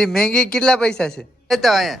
તે મેંગી કેટલા પૈસા છે? એ તો અહીંયા.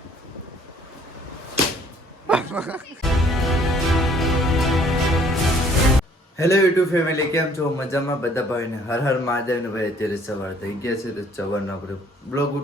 હેલો યુટ્યુબ ફેમિલી કેમ છો? મજામાં બધા ભાઈને? હર હર મહાદેવ ને ભાઈ અત્યારે સવાર થઈ ગયા છે, તો સવારનો આપણે બ્લોગ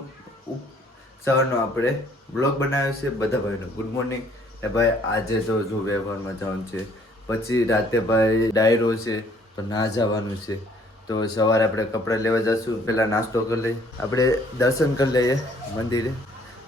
સવારનો આપણે બ્લોગ બનાવ્યો છે, બધા ભાઈનો. ગુડ મોર્નિંગ એ ભાઈ, આજે તો જો વ્યવહારમાં જવાનું છે. પછી રાતે ભાઈ ડાયરો છે, તો ના જવાનું છે. તો સવારે આપણે કપડાં લેવા જશું પહેલાં નાસ્તો કરી લઈએ. આપણે દર્શન કરી લઈએ મંદિરે.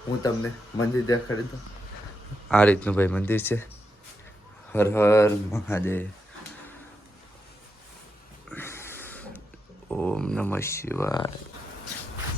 હું તમને મંદિર દેખાડી દઉં. આ રીતનું ભાઈ મંદિર છે. હર હર મહાદેવ. ઓમ નમઃ શિવાય.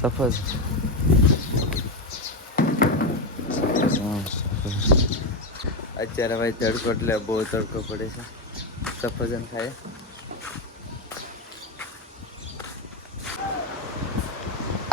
સફર. અત્યારે ભાઈ તડકો એટલે બહુ તડકો પડે છે. સફરજન ખાય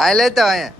આ લે તો અહીંયા.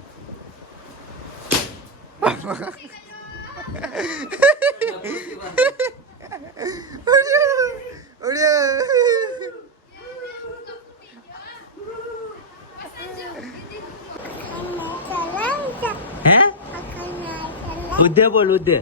ઉધે બોલ ઉધે.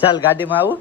ચાલ ગાડીમાં આવું.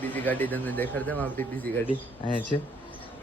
બીજી ગાડી તમને દેખાડ દે આપણી બીજી ગાડી. અહીંયા છે.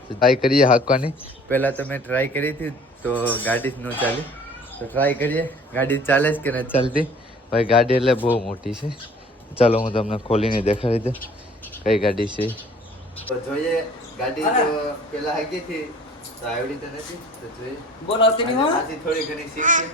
ટ્રાય કરીએ હાંકવાની. પહેલાં તો મેં ટ્રાય કરી હતી તો ગાડી જ ન ચાલી. તો ટ્રાય કરીએ ગાડી ચાલે જ કે ન ચાલતી? ભાઈ ગાડી એટલે બહુ મોટી છે. ચાલો હું તમને ખોલીને દેખાડી દઉં. કઈ ગાડી છે? તો જોઈએ ગાડી તો પહેલાં હાકી હતી તો આવડી તો નથી. તો જોઈએ. બોલો? આથી થોડી ઘણી શીખ છે.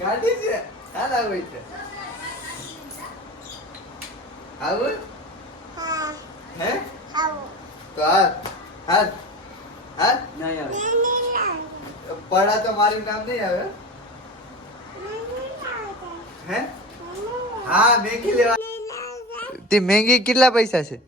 ગાડી છે? હાલ આવું છે. આવું? હે. તો હાથ હાથ હાથ નહીં આવે. પડા તો મારું નામ નહીં આવે? હે? હા મેગી લેવા તે મેગી કેટલા પૈસા છે?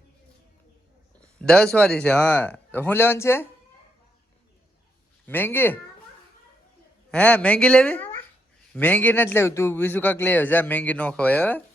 દસ વાળી છે હા. તો શું લેવાનું છે? મેંગી? હે મેંગી લેવી? મેંગી નથી લેવું તું બીજું કાંક લેવ જા મેંગી ન ખવાય હવે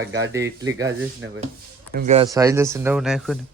આ ગાડી એટલી ગાજે છે ને ભાઈ. કેમ કે આ સાઇલેન્સ નવું નાખ્યું ને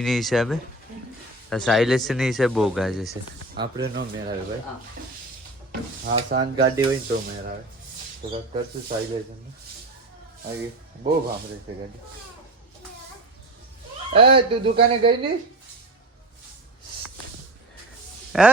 એની હિસાબે? આ સાઇલેન્સની હિસાબે બહુ ગાજે છે આપણે ન મેળાવે ભાઈ. હા શાંત ગાડી હોય ને તો મેળાવે થોડાક કરશું બાકી બહુ ભામરે છે ગાડી. એ તું દુકાને ગઈ નહીં એ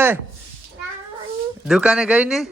દુકાને ગઈ નહીં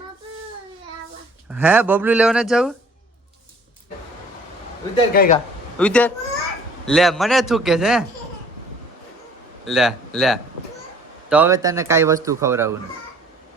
હે બબલું લેવાને જવું? ઉતર કઈ ગા. ઉતર. લે મને થૂકે છે લે લે. તો હવે તને કઈ વસ્તુ ખવડાવું ને.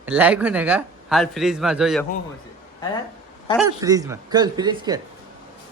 લાગ્યું ને કા હાલ ફ્રીજમાં જોઈએ હું શું છે. હે? હા ફ્રીજમાં. ખોલ ફ્રીજ કર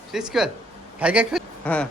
ફ્રીજ કર ખાઈ ગયા ખોલ? હા.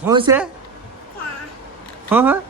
શું છે? હા હા?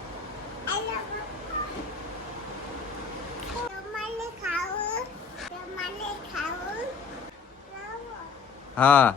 હા.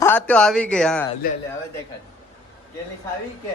હા તો આવી ગઈ હા. લે લે હવે દેખાડ કેલી ખાવી કે?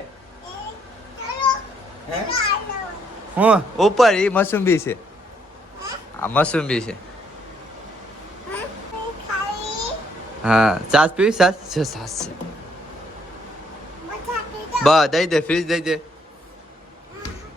હું? ઉપર એ મસુંબી છે. આ મસુંબી છે. હા સાસ પીવી સાસ છે સાસ છે બા, દઈ દે ફ્રીજ દઈ દે.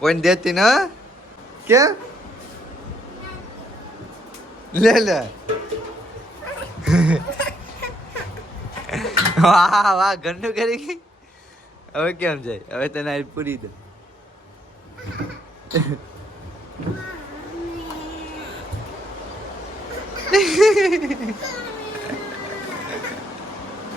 કોઈને દેતી ના કેમ? લે લે. વાહ વાહ ગંડું કરી ગઈ? હવે કેમ જાય? હવે તને આ પૂરી દે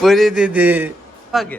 પૂરી દીધી. વાગે.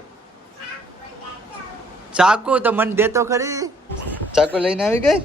ચાકુ તો મને દેતો ખરી. ચાકુ લઈને આવી ગઈ?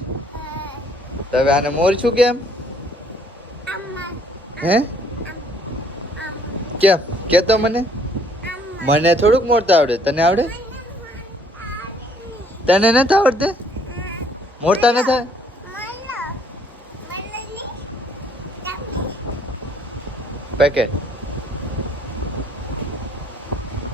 તો હવે આને મોર છું કેમ? હે? કેમ? કે તો મને? મને થોડુંક મોરતા આવડે. તને આવડે? તને નથી આવડતે? મોરતા ન. Kami. પેકેટ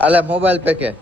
અલા mobile packet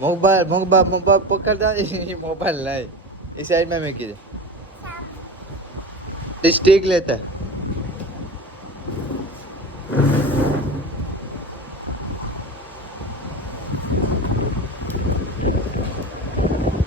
mobile mobile mobile પકડતા એ મોબાઈલ નહીં એ સાઈડમાં મેકી દે. સ્ટીક લેતા.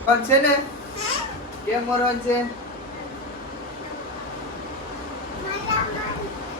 કોણ છે ને? કેમ મોરવાન છે?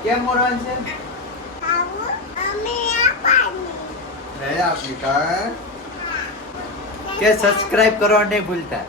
કેમ મોરવાન છે? અમે આ apa નહીં કે સબસ્ક્રાઇબ કરવા નહીં ભૂલતા.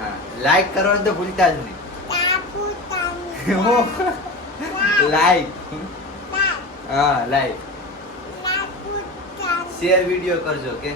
હા લાઈક કરવાનું તો ભૂલતા જ નહીં. લાઈક હા લાઈક. શેર વિડિયો કરજો કે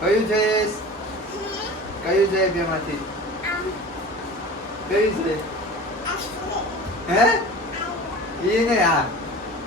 કયું છે? કયું છે બેમાંથી. કયું છે? હે. એ ને હા.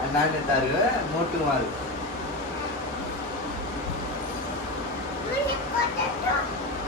નાને તારું મોટું મારું?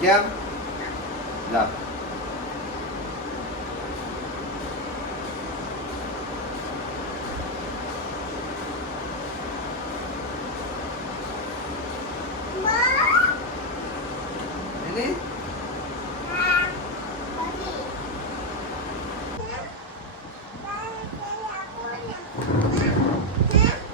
કેમ? લાવ.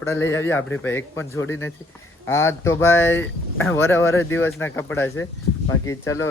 કપડાં લઈ આવીએ. આપણી પાસે એક પણ છોડી નથી. આ તો ભાઈ વરે વરે દિવસના કપડાં છે. બાકી ચલો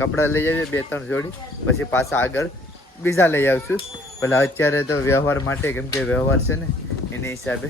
કપડાં લઈ આવીએ બે ત્રણ જોડી. પછી પાછા આગળ બીજા લઈ આવશું. પેલા અત્યારે તો વ્યવહાર માટે કેમ કે વ્યવહાર છે ને, એની હિસાબે.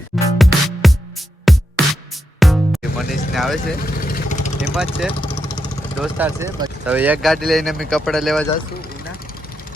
મનીષને આવે છે. એમાં જ છે. દોસ્તાર છે. હવે એક ગાડી લઈને અમે કપડાં લેવા જશું ઉના.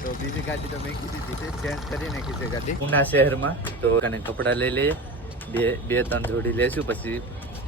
તો બીજી ગાડી તો મેં કીધી છે ચેન્જ કરી નાખી છે ગાડી. ઉના શહેરમાં. તો કપડાં લઈ લઈએ. બે બે ત્રણ જોડી લેશું પછી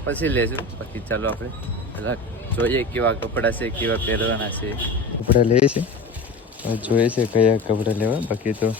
પછી લેશું. બાકી ચાલો આપણે પહેલાં જોઈએ કેવા કપડાં છે કેવા પહેરવાના છે. કપડાં લઈએ છે. જોઈએ છે કયા કપડાં લેવા. બાકી તો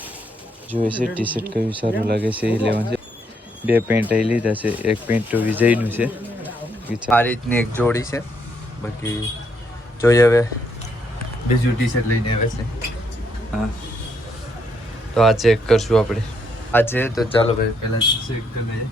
જોઈએ છે ટી શર્ટ કયું સારું લાગે છે એ લેવાનું છે. બે પેન્ટ એ લીધા છે એક પેન્ટ તો વિજયનું છે. આ રીતની એક જોડી છે. બાકી જોઈએ હવે બીજું ટી શર્ટ લઈને આવે છે. હા. તો આ ચેક કરશું આપણે. આ છે તો ચાલો ભાઈ પહેલાં ચેક કરી લઈએ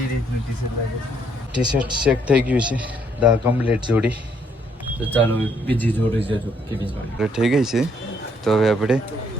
એ રીતનું ટી શર્ટ લાગે છે. ટી શર્ટ ચેક થઈ ગયું છે દા કમ્પ્લીટ જોડી. તો ચાલો બીજી જોડી છે જો કેવી જોડી થઈ ગઈ છે તો હવે આપણે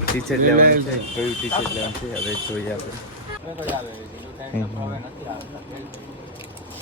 ટી શર્ટ લેવાનું છે. કયું ટી શર્ટ લેવાનું છે હવે જોઈએ આપણે.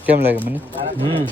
કેમ લાગે મને? હમ.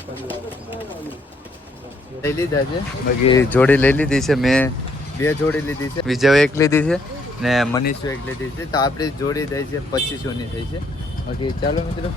લઈ લીધા છે? બાકી જોડી લઈ લીધી છે મેં બે જોડી લીધી છે. બીજા એક લીધી છે. ને મનીષો એક લીધી છે. તો આપણી જોડી થઈ છે, પચીસોની થઈ છે. બાકી ચાલો મિત્રો.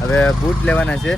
હવે બૂટ લેવાના છે.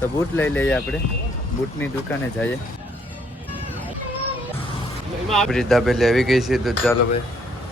તો બૂટ લઈ લઈએ આપણે. બૂટની દુકાને જઈએ. આપણી દાબેલી આવી ગઈ છે, તો ચાલો ભાઈ.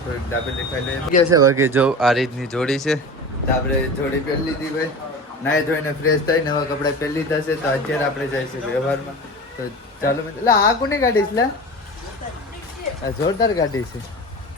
થોડીક દાબેલી ખાઈ લઈએ. ક્યાં છે, બાકી જો આ જોડી છે. તો આપણે જોડી પહેરી લીધી ભાઈ. નાહી ધોઈને ફ્રેશ થઈ નવા કપડાં પહેરી થશે તો અત્યારે આપણે જઈશું વ્યવહારમાં. તો ચાલો મિત્રો. આ કોની ગાડી છે જોરદાર ગાડી છે.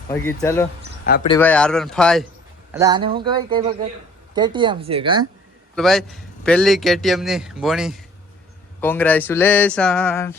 બાકી ચાલો, આપણી ભાઈ આર વન ફાઈવ એટલે આને શું કહેવાય? કઈ વખત? કેટીએમ છે કા તો ભાઈ, પહેલી કેટીએમની બોણી કોંગ્રેચ્યુલેશન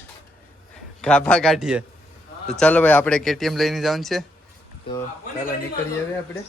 ગાભા કાઢીએ તો ચાલો ભાઈ, આપણે કેટીએમ લઈને જવાનું છે. તો ચાલો નીકળીએ હવે આપણે.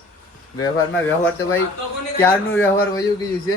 વ્યવહારમાં વ્યવહાર તો ભાઈ, ક્યારનું વ્યવહાર વયું ગયું છે?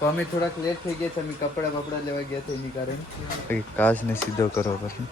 તો અમે થોડાક લેટ થઈ ગયા છે, અમે કપડાં બપડા લેવા ગયા હતા એની કારણે. કાચને સીધો કરવો પડશે.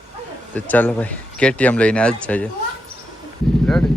તો ચાલો ભાઈ, કેટીએમ લઈને આજ જઈએ. રેડી.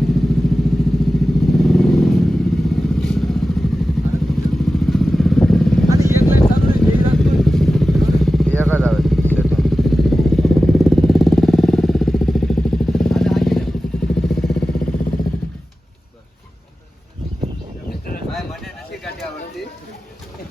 એક જ આવે ભાઈ મને નથી ગાડી આવડતી.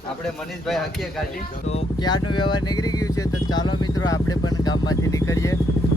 આપણે મનીષભાઈ હાકીએ ગાડી. તો ક્યારનું વ્યવહાર નીકળી ગયું છે તો ચાલો મિત્રો આપણે પણ ગામમાંથી નીકળીએ.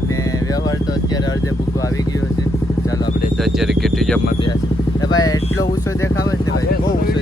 ને વ્યવહાર તો અત્યારે અડધે ભૂકો આવી ગયો છે. ચાલો આપણે તો અત્યારે કેટીજમમાં ગયા છે. ભાઈ એટલો ઊંચો દેખાવે છે ભાઈ. બહુ ઊંચો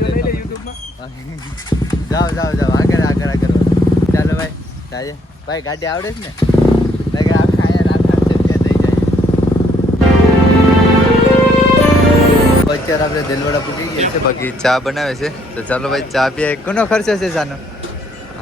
જાઓ જાઓ જાઓ. આગળ આગળ આગળ ચાલો ભાઈ જાય ભાઈ ગાડી આવડે છે ને? આખા અત્યારે આપણે દિલવાડા પૂકી ગયા છે બાકી ચા બનાવે છે. તો ચાલો ભાઈ ચા પીએ. કોનો ખર્ચો છે સાનો?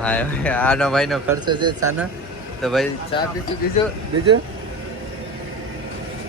હા આનો ભાઈનો ખર્ચો છે સાનો. તો ભાઈ ચા પીશું. બીજું બીજું?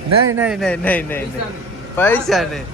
નહીં નહીં નહીં નહીં નહીં નહીં. પૈસા નહીં.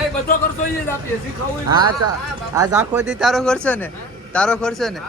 એ બધો ખર્ચો એ જ આપીએ શીખવું હા ચા આજ આખો દી તારો ખર્ચો ને? તારો ખર્ચો ને?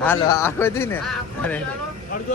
હાલો આખો દી ને? અરે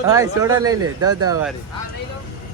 હા સોડા લઈ લે દસ દસ વાળી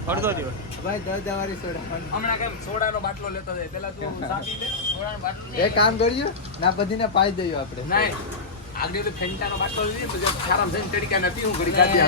અડધો દિવસ ભાઈ દસ દસ વાળી સોડા. હમણાં કેમ સોડાનો બાટલો લેતો જાય? પેલા તું સાબી લે સોડાનો બાટલો એ કામ કરજો ના બધીને પાઈ દઈએ આપણે. નહીં. આગળ તો ફેન્ટાનો બાટલો લીધી ને પછી થઈને તડીકા ના પીવું ઘડી કાઢી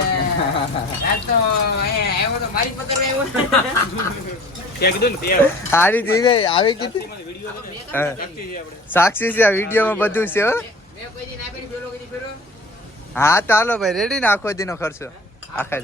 સારી ધીરે આવી કીધી? હા. સાક્ષી છે આ વિડીયોમાં બધું છે હો. હા તો હાલો ભાઈ રેડી ને આખો દીનો ખર્ચો? આખા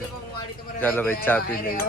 ચાલો ભાઈ ચા પી લઈએ.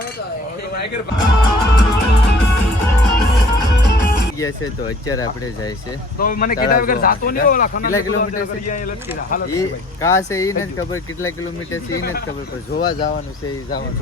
ગયા છે તો અત્યારે આપણે જાય છે. તો મને કીધા કીધા વગર જાતો નહીં ઓલા કેટલા કિલોમીટર છે? એ કા છે એ નથી ખબર કેટલા કિલોમીટર છે એ નથી ખબર પણ જોવા જવાનું છે એ જવાનું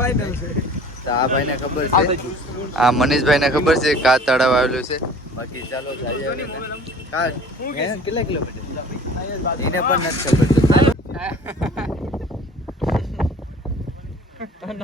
તો આ ભાઈને ખબર છે. આ મનીષભાઈને ખબર છે કા તળાવ આવેલું છે. બાકી ચાલો જઈએ કા કેટલા કિલોમીટર? એને પણ નથી ખબર.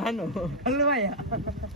તો ચાલો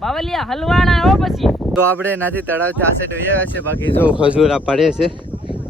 બાવલિયા હલવાણા પછી. તો આપણે એનાથી તળાવથી ચાસે વહી છે. બાકી જો ખજૂરા પડે છે.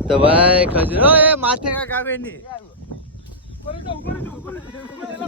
તો ભાઈ ખજૂરો. એ માથે કાંક આવે નહીં.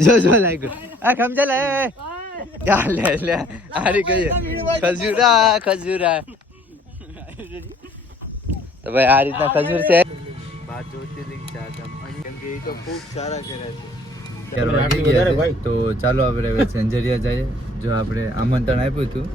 જો જો લાગ્યું આ ખમજા લે એ, એ. લે લે. હારી કહીએ ખજૂરા ખજૂરા. તો ભાઈ આ રીતના ખજૂર છે. બાર જ્યોતિર્લિંગ ચાર ધામ. કેમ કે એ તો ખૂબ સારા કર્યા છે. તો ચાલો આપણે હવે સંજરિયા જઈએ. જો આપણે આમંત્રણ આપ્યું હતું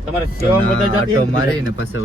આટો મારીને પાછા.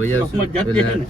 એટલે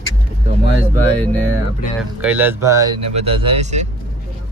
તો મહેશભાઈ ને આપણે કૈલાસભાઈ ને બધા જાય છે.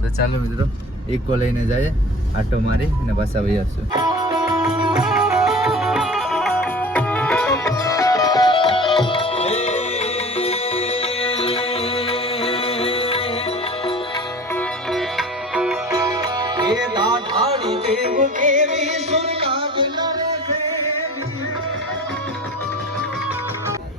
તો ચાલો મિત્રો ઇકો લઈને જઈએ આટો મારી ને પાછા વહી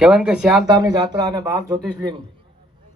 કહેવાય કે શ્યાલધામની જાત્રા અને બાર જ્યોતિષલિંગ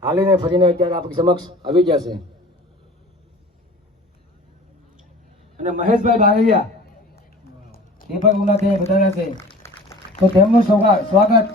હાલીને ફરીને અત્યારે આપણી સમક્ષ આવી જશે અને મહેશભાઈ બારૈયા, એ પણ ઉનાથી બધાના છે તો તેમનું સ્વાગત.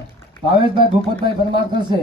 ભાવેશભાઈ ભૂપતભાઈ પરમાર કરશે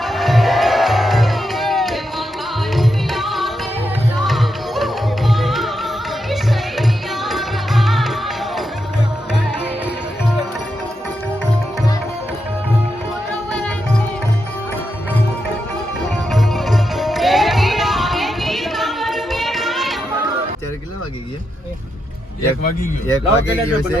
એક વાગી ગયો. એક વાગી ગયો છે.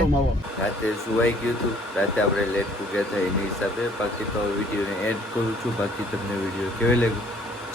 રાતે સુવાઈ ગયું હતું? રાતે આપણે લેટ પૂગ્યા હતા એની હિસાબે બાકી તો વિડીયોને એડ કરું છું. બાકી તમને વીડિયો કેવો લાગ્યો?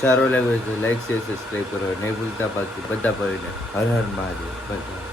સારો લાગ્યો તો લાઈક શેર સબસ્ક્રાઈબ કરો. નહીં ભૂલતા બાકી બધા ભાઈને હર હર મહાદેવ. બધા